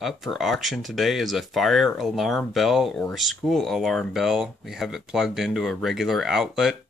Up for auction today is a fire alarm bell or school alarm bell. We have it plugged into a regular outlet.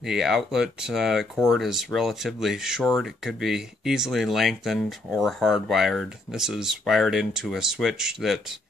The outlet uh, cord is relatively short. It could be easily lengthened or hardwired. This is wired into a switch that,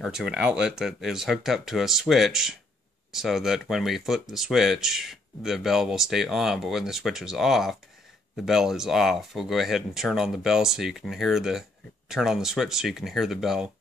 or to an outlet that is hooked up to a switch so that when we flip the switch, the bell will stay on, but when the switch is off, the bell is off. We'll go ahead and turn on the bell so you can hear the turn on the switch so you can hear the bell